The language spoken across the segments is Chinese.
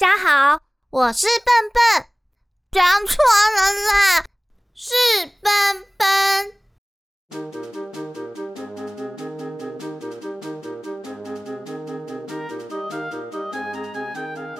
大家好，我是笨笨，讲错了啦，是笨笨。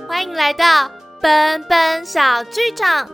欢迎来到笨笨小剧场。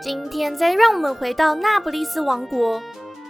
今天再让我们回到那不勒斯王国，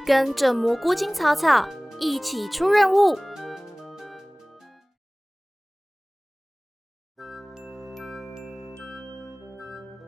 跟着蘑菇精草草一起出任务。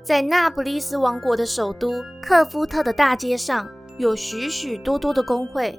在那不勒斯王国的首都克夫特的大街上，有许许多多的工会，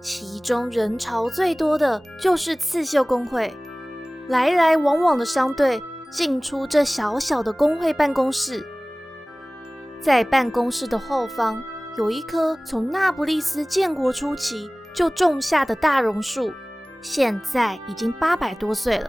其中人潮最多的就是刺绣工会。来来往往的商队进出这小小的工会办公室，在办公室的后方有一棵从那不勒斯建国初期就种下的大榕树，现在已经八百多岁了。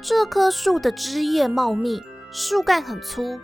这棵树的枝叶茂密。树干很粗，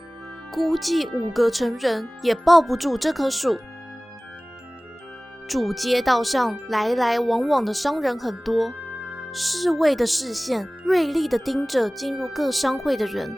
估计五个成人也抱不住这棵树。主街道上来来往往的商人很多，侍卫的视线锐利地盯着进入各商会的人，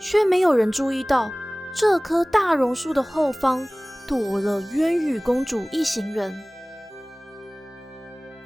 却没有人注意到这棵大榕树的后方躲了渊羽公主一行人。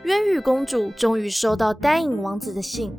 渊羽公主终于收到丹影王子的信，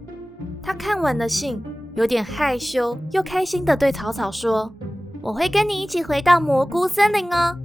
她看完了信。有点害羞又开心的对草草说：“我会跟你一起回到蘑菇森林哦。”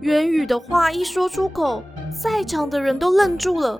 渊宇的话一说出口，在场的人都愣住了。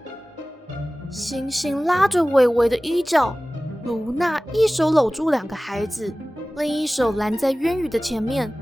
星星拉着伟伟的衣角，卢娜一手搂住两个孩子，另一手拦在渊宇的前面。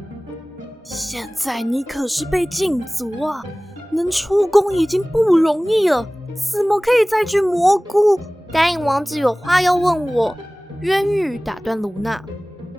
现在你可是被禁足啊，能出宫已经不容易了，怎么可以再去蘑菇？答应王子有话要问我，渊羽打断卢娜。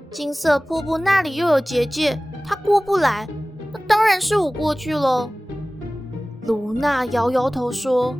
金色瀑布那里又有结界，他过不来，那当然是我过去喽。卢娜摇摇头说：“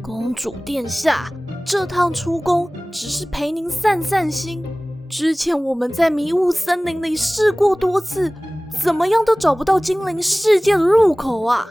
公主殿下，这趟出宫只是陪您散散心。之前我们在迷雾森林里试过多次，怎么样都找不到精灵世界的入口啊！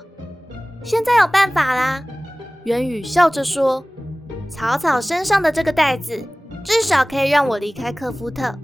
现在有办法啦。”渊宇笑着说。草草身上的这个袋子，至少可以让我离开克夫特。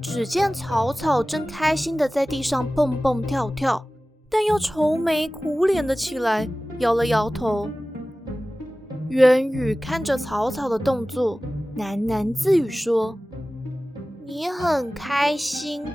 只见草草正开心的在地上蹦蹦跳跳，但又愁眉苦脸的起来，摇了摇头。渊宇看着草草的动作，喃喃自语说：“你很开心，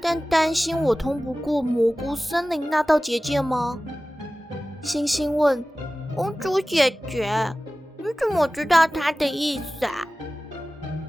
但担心我通不过蘑菇森林那道结界吗？”星星问：“公主姐姐。”你怎么知道他的意思啊？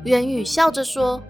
元宇笑着说：“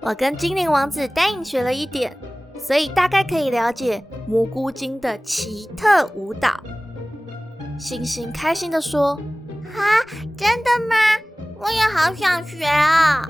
我跟精灵王子丹影学了一点，所以大概可以了解蘑菇精的奇特舞蹈。”星星开心的说：“哈，真的吗？我也好想学啊！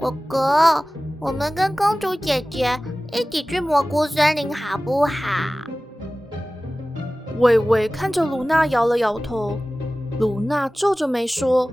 哥哥，我们跟公主姐姐一起去蘑菇森林好不好？”伟伟看着卢娜摇了摇头。鲁娜皱着眉说：“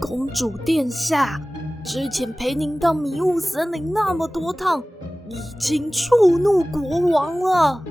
公主殿下，之前陪您到迷雾森林那么多趟，已经触怒国王了。”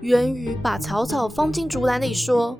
渊羽把草草放进竹篮里说：“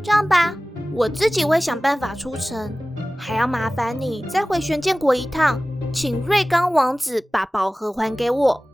这样吧，我自己会想办法出城，还要麻烦你再回玄剑国一趟，请瑞刚王子把宝盒还给我。”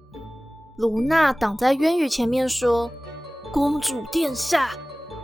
卢娜挡在渊羽前面说：“公主殿下。”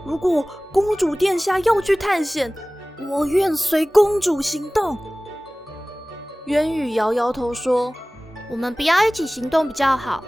如果公主殿下要去探险，我愿随公主行动。渊羽摇摇头说：“我们不要一起行动比较好。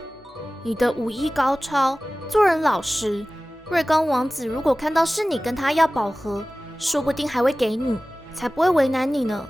你的武艺高超，做人老实。瑞刚王子如果看到是你跟他要宝盒，说不定还会给你，才不会为难你呢。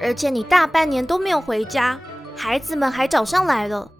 而且你大半年都没有回家，孩子们还找上来了，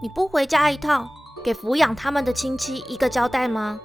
你不回家一趟，给抚养他们的亲戚一个交代吗？”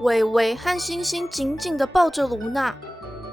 伟伟和星星紧紧地抱着卢娜，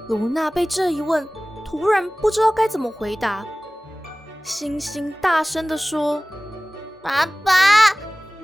卢娜被这一问，突然不知道该怎么回答。星星大声地说：“爸爸，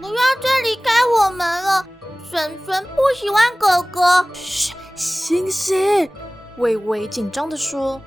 不要再离开我们了，孙孙不喜欢哥哥。”嘘，星星，伟伟紧张地说。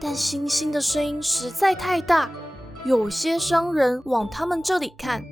但星星的声音实在太大，有些商人往他们这里看。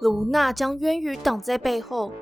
卢娜将渊羽挡在背后。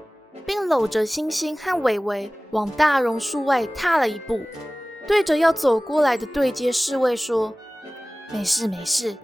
并搂着星星和伟伟往大榕树外踏了一步。对着要走过来的对接侍卫说：“没事没事，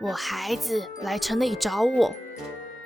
我孩子来城里找我，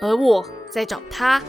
而我在找他。”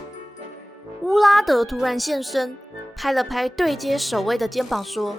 乌拉德突然现身，拍了拍对接守卫的肩膀说：“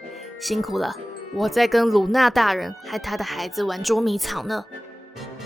辛苦了，我在跟鲁娜大人和他的孩子玩捉迷藏呢。”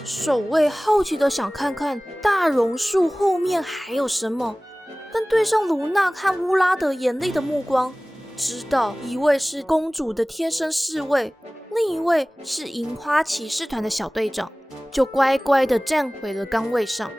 守卫好奇的想看看大榕树后面还有什么，但对上卢娜和乌拉德严厉的目光，知道一位是公主的贴身侍卫，另一位是银花骑士团的小队长，就乖乖的站回了岗位上。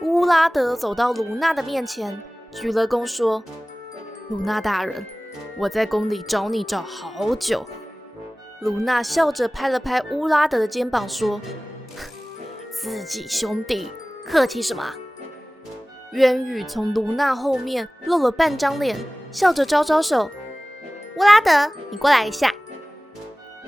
乌拉德走到卢娜的面前，鞠了躬说：“卢娜大人，我在宫里找你找好久。”卢娜笑着拍了拍乌拉德的肩膀，说：“ 自己兄弟，客气什么？”渊羽从卢娜后面露了半张脸，笑着招招手：“乌拉德，你过来一下。”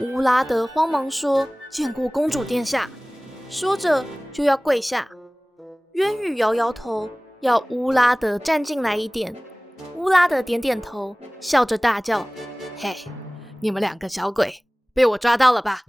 乌拉德慌忙说：“见过公主殿下。”说着就要跪下。渊羽摇摇头，要乌拉德站进来一点。乌拉德点点头，笑着大叫：“嘿，你们两个小鬼！”被我抓到了吧？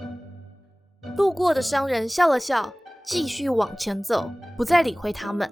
路过的商人笑了笑，继续往前走，不再理会他们。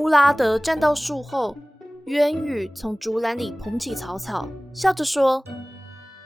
乌拉德站到树后，渊羽从竹篮里捧起草草，笑着说：“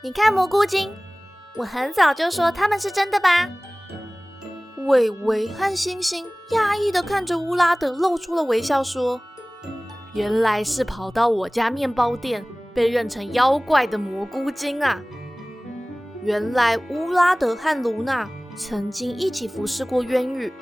你看蘑菇精，我很早就说他们是真的吧？”伟伟和星星讶异的看着乌拉德，露出了微笑，说：“原来是跑到我家面包店被认成妖怪的蘑菇精啊！”原来乌拉德和卢娜曾经一起服侍过渊羽，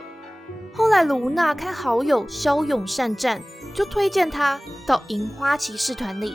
后来卢娜看好友骁勇善战，就推荐他到银花骑士团里，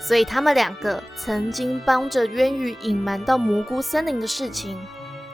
所以他们两个曾经帮着渊羽隐瞒到蘑菇森林的事情，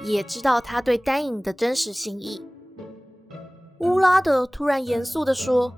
也知道他对丹影的真实心意。乌拉德突然严肃地说：“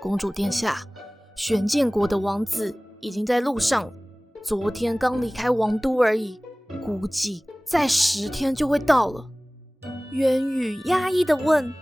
公主殿下，玄剑国的王子已经在路上，昨天刚离开王都而已。”估计在十天就会到了。渊宇压抑的问：“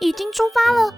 已经出发了？”“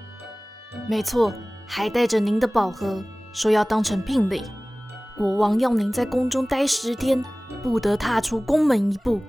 没错，还带着您的宝盒，说要当成聘礼。国王要您在宫中待十天，不得踏出宫门一步。”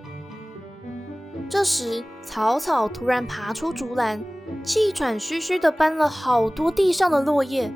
这时，草草突然爬出竹篮，气喘吁吁地搬了好多地上的落叶，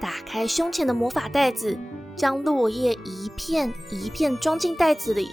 打开胸前的魔法袋子，将落叶一片一片装进袋子里。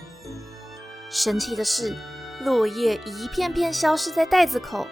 神奇的是，落叶一片片消失在袋子口，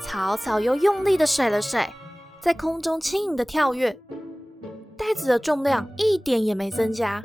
草草又用力的甩了甩，在空中轻盈的跳跃，袋子的重量一点也没增加。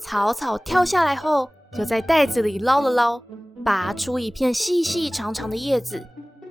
草草跳下来后，就在袋子里捞了捞，拔出一片细细长长的叶子，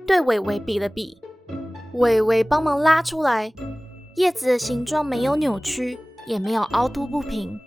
对伟伟比了比，伟伟帮忙拉出来，叶子的形状没有扭曲，也没有凹凸不平。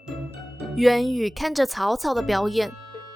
渊宇看着草草的表演。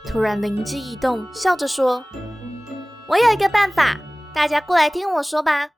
突然灵机一动，笑着说：“我有一个办法，大家过来听我说吧。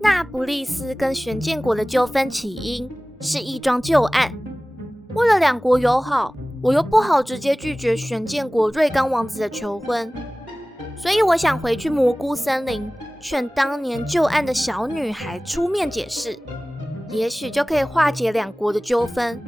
那不利斯跟玄剑国的纠纷起因是一桩旧案。为了两国友好，我又不好直接拒绝玄剑国瑞刚王子的求婚，所以我想回去蘑菇森林，劝当年旧案的小女孩出面解释，也许就可以化解两国的纠纷，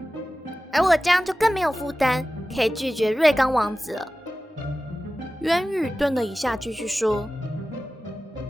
而我这样就更没有负担。”可以拒绝瑞刚王子了。渊羽顿了一下，继续说：“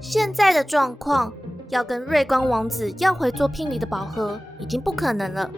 现在的状况，要跟瑞光王子要回做聘礼的宝盒，已经不可能了。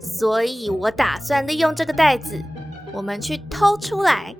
所以我打算利用这个袋子，我们去偷出来。”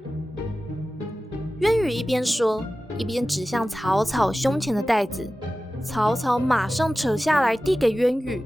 渊羽一边说，一边指向草草胸前的袋子。草草马上扯下来，递给渊羽。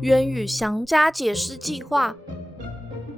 渊羽详加解释计划。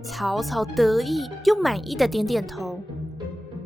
草草得意又满意的点点头，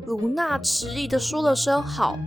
卢娜迟疑的说了声好。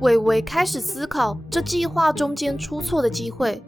伟伟开始思考这计划中间出错的机会，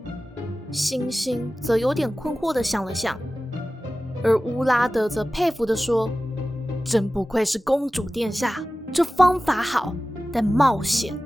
星星则有点困惑的想了想，而乌拉德则佩服的说：“真不愧是公主殿下，这方法好，但冒险。”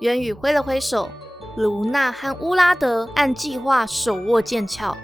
元宇挥了挥手，卢娜和乌拉德按计划手握剑鞘。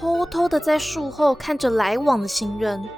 偷偷的在树后看着来往的行人，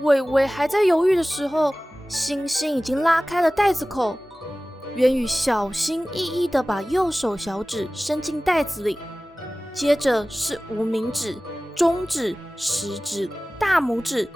伟伟还在犹豫的时候，星星已经拉开了袋子口。渊宇小心翼翼地把右手小指伸进袋子里，接着是无名指、中指、食指、大拇指，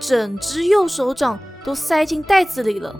整只右手掌都塞进袋子里了。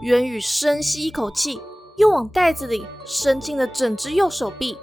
渊宇深吸一口气，又往袋子里伸进了整只右手臂，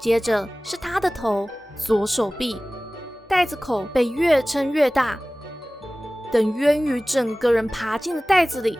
接着是他的头、左手臂，袋子口被越撑越大。等渊鱼整个人爬进了袋子里。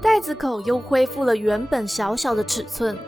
袋子口又恢复了原本小小的尺寸。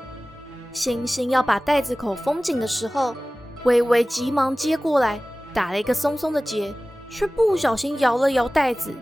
星星要把袋子口封紧的时候，微微急忙接过来，打了一个松松的结，却不小心摇了摇袋子，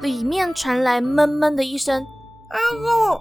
里面传来闷闷的一声“哎呦”。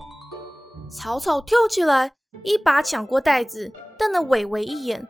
草草跳起来，一把抢过袋子，瞪了伟伟一眼，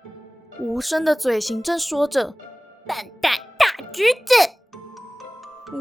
无声的嘴型正说着：“笨蛋大橘子。”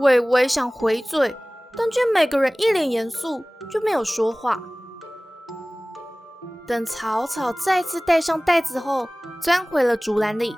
伟伟想回嘴。但见每个人一脸严肃，就没有说话。等草草再次戴上袋子后，钻回了竹篮里。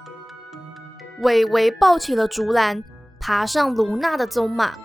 伟伟抱起了竹篮，爬上卢娜的棕马，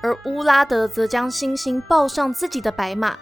而乌拉德则将星星抱上自己的白马。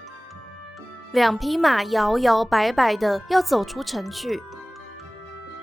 两匹马摇摇摆摆的要走出城去。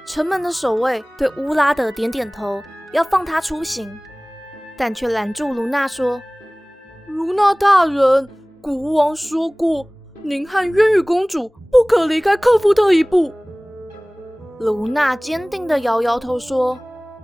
城门的守卫对乌拉德点点头，要放他出行，但却拦住卢娜说。卢娜大人，国王说过，您和渊羽公主不可离开克夫特一步。卢娜坚定地摇摇头说：“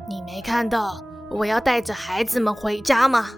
你没看到我要带着孩子们回家吗？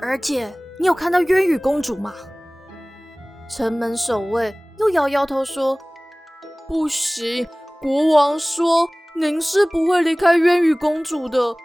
而且你有看到渊羽公主吗？”城门守卫又摇摇头说：“不行，国王说您是不会离开渊羽公主的，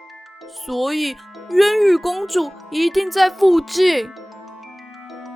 所以。”渊羽公主一定在附近。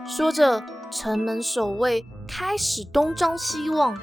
说着，城门守卫开始东张西望。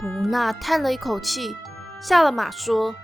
卢娜叹了一口气，下了马说：“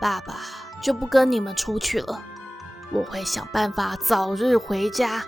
爸爸就不跟你们出去了，我会想办法早日回家。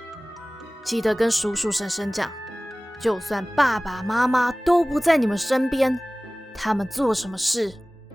记得跟叔叔婶婶讲，就算爸爸妈妈都不在你们身边，他们做什么事，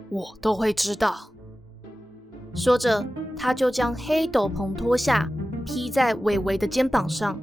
我都会知道。”说着。他就将黑斗篷脱下，披在伟伟的肩膀上。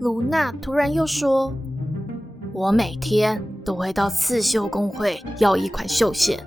卢娜突然又说：“我每天都会到刺绣工会要一款绣线，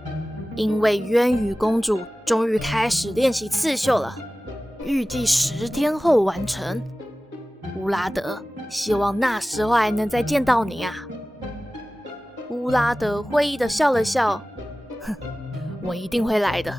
因为渊羽公主终于开始练习刺绣了，预计十天后完成。乌拉德，希望那时候还能再见到你啊！”乌拉德会意的笑了笑：“哼，我一定会来的。”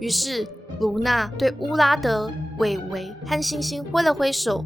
于是，卢娜对乌拉德、伟伟和星星挥了挥手，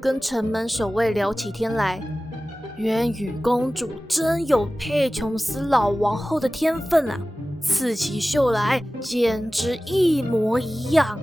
跟城门守卫聊起天来。渊羽公主真有佩琼斯老王后的天分啊，刺起绣来简直一模一样。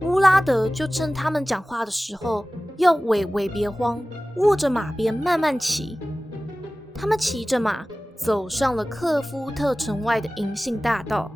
乌拉德就趁他们讲话的时候，要韦韦别慌，握着马鞭慢慢骑。他们骑着马走上了克夫特城外的银杏大道。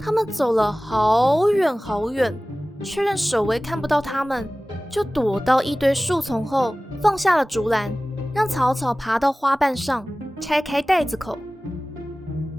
他们走了好远好远，确认守卫看不到他们，就躲到一堆树丛后，放下了竹篮，让草草爬到花瓣上，拆开袋子口。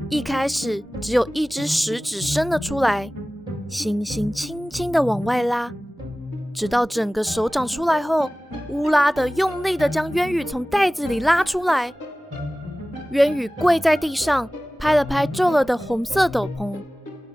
一开始只有一只食指伸了出来，星星轻轻的往外拉，直到整个手掌出来后，乌拉的用力的将渊羽从袋子里拉出来。渊羽跪在地上，拍了拍皱了的红色斗篷。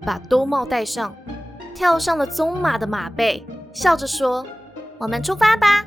把兜帽戴上，跳上了棕马的马背，笑着说：“我们出发吧。”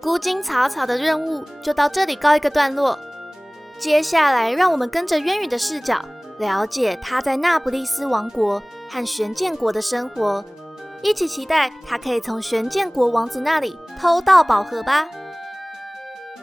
蘑菇精草草的任务就到这里告一个段落。接下来，让我们跟着渊羽的视角，了解他在那不勒斯王国和玄剑国的生活。一起期待他可以从玄剑国王子那里偷到宝盒吧！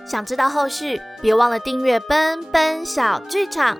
想知道后续，别忘了订阅奔奔小剧场。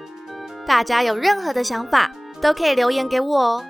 大家有任何的想法，都可以留言给我哦，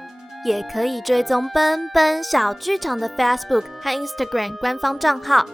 也可以追踪奔奔小剧场的 Facebook 和 Instagram 官方账号。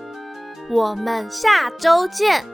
我们下周见！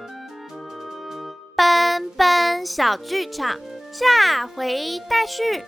奔奔小剧场下回待续。